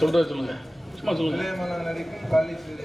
சொல்றது சொல்லுங்க. சும்மா சொல்லுங்க. வெள்ளையம்மாள் நடிக்கும்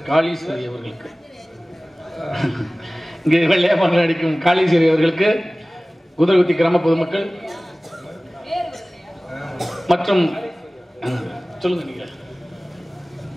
காளீஸ்வரி அவர்களுக்கு. இங்கே வெள்ளையம்மன் நடிக்கும் காளீஸ்வரி அவர்களுக்கு. குதிரகுத்தி கிராம பொதுமக்கள். மற்றும் சொல்லுங்க நீங்க.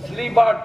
ஸ்ரீபாட்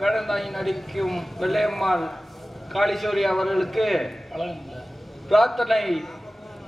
கடந்தாய் நடிக்கும் வெள்ளையம்மாள் காளீஸ்வரி அவர்களுக்கு பிரார்த்தனை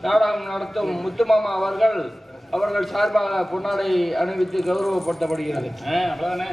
நாடகம் நடத்தும் முத்துமாமா அவர்கள் அவர்கள் சார்பாக பொன்னாடை அணிவித்து கௌரவப்படுத்தப்படுகிறது. ஆ, அவ்வளவுதானே?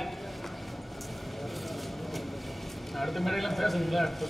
அடுத்த மேடையில பேசுங்க அடுத்த.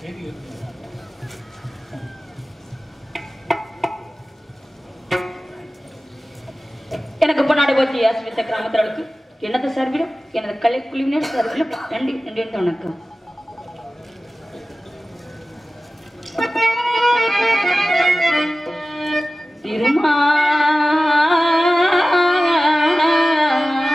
செய்தி. எனக்கு பொன்னாடி போச்சு ஆசிரியத்த கிராமத்தினருக்கு எனது சார்பிலும் எனது கலை குழுவினர் சார்பிலும் நன்றி நன்றி வணக்கம். திருமா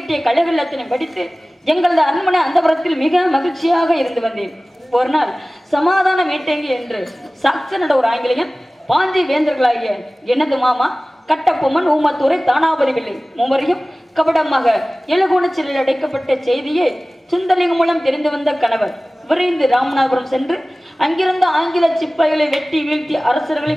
கட்டிய கழகல்லத்தினை படித்து எங்களது அரண்மனை அந்தபுரத்தில் மிக மகிழ்ச்சியாக இருந்து வந்தேன். ஒரு நாள் சமாதான மீட்டேங்கி என்று சாக்சனோட ஒரு ஆங்கிலேயன் பாஞ்சி வேந்தர்களாகிய எனது மாமா கட்டப்பொம்மன் ஊமத்தூரை தானாபதிவில்லை மூவரையும் கபடமாக எழுகோண சிறையில் அடைக்கப்பட்ட செய்தியை சுந்தலிங்கம் மூலம் தெரிந்து வந்த கணவர் விரைந்து ராமநாதபுரம் சென்று அங்கிருந்த ஆங்கில சிப்பாய்களை வெட்டி வீழ்த்தி அரசர்களை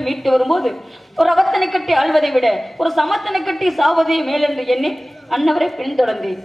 மீட்டு வரும்போது ஒரு அவத்தனை கட்டி ஆழ்வதை விட ஒரு சமத்தனை கட்டி சாவதே மேலென்று எண்ணி அன்னவரை பின்தொடர்ந்தேன்.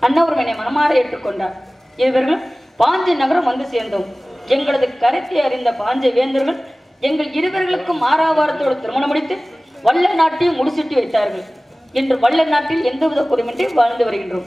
அன்னவரும் என்னை மனமாற ஏற்றுக்கொண்டார். இவர்கள் பாஞ்சை நகரம் வந்து சேர்ந்தோம். எங்களது கருத்தை அறிந்த பாஞ்சை வேந்தர்கள் எங்கள் இருவர்களுக்கும் ஆறாவாரத்தோடு திருமணம் முடித்து வல்ல நாட்டையும் முடிசூட்டி வைத்தார்கள். இன்று வல்ல நாட்டில் எந்தவித குறைமின்றி வாழ்ந்து வருகின்றோம்.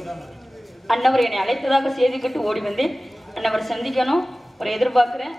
அன்னவர் என்னை அழைத்ததாக செய்தி கேட்டு ஓடி வந்தேன். அன்னவர் சந்திக்கணும். ஒரு எதிர்பார்க்கிறேன்.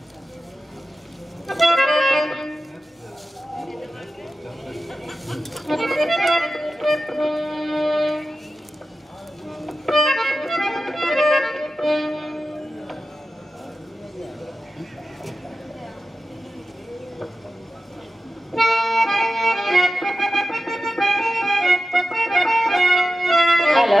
ஹலோ.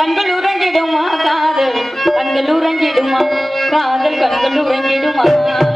உறங்கிடுமா காதல் திங்கள் கண்கள் உறங்கிடுமா காதல் கண்கள் உறங்கிடுமா காதல் கண்கள் உறங்கிடுமா ஒன்று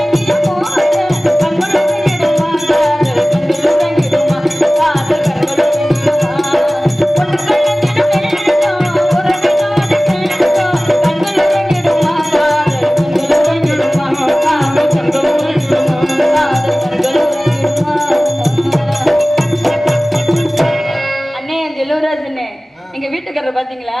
எங்க வீட்டுக்காரர் பாத்தீங்களா?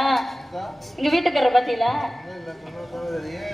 எங்க வீட்டுக்காரர் பாத்தீங்களா?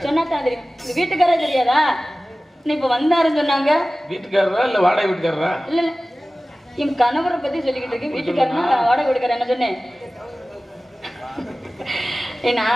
சொன்னா தான் தெரியும். எங்க வீட்டுக்காரர் தெரியாதா? நீ இப்ப வந்தாருன்னு சொன்னாங்க. வீட்டுக்காரரா இல்ல வாடகை வீட்டுக்காரரா? இல்ல இல்ல. என் கணவரை பத்தி சொல்லிக்கிட்டு இருக்கேன். வீட்டுக்காரனா வாடகை வீட்டுக்காரர் என்ன சொன்னேன்? ஏன்னா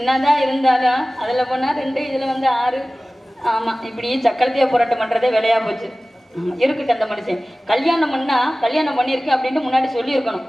என்னதான் இருந்தாலும் அதுல போனா ரெண்டு இதுல வந்து ஆறு. ஆமா இப்படி சக்கரத்தைய போராட்டம் பண்றதே வேலையா போச்சு. இருக்கட்டும் அந்த மனுஷன் கல்யாணம் பண்ணா கல்யாணம் பண்ணியிருக்கேன் அப்படின்ட்டு முன்னாடி சொல்லியிருக்கணும்.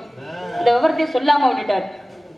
அந்த விவரத்தையும் சொல்லாமல் விட்டுட்டார்.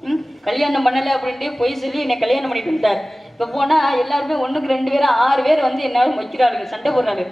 ம் கல்யாணம் பண்ணலை அப்படின்ட்டு பொய் சொல்லி என்னை கல்யாணம் பண்ணிட்டு இருந்தார் இப்போ போனால் எல்லாருமே ஒன்றுக்கு ரெண்டு பேரும் ஆறு பேர் வந்து என்னால் வைக்கிறாளுங்க சண்டை போடுறாங்க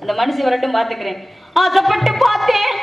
அந்த மனுஷன் வரட்டும் பார்த்துக்கிறேன் ஆசைப்பட்டு பார்த்தேன்.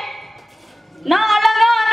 நான் அழகான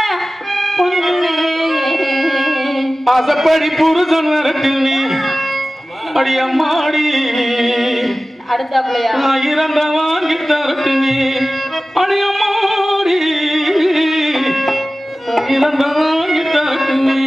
ஆசைப்படி புருஷன் வரட்டு நீ அடியம்மாடி. அடுத்தாப்புலையா? நான் இறந்த வாங்கி தரட்டுமே அடி இறந்த வாங்கி தரட்டுமே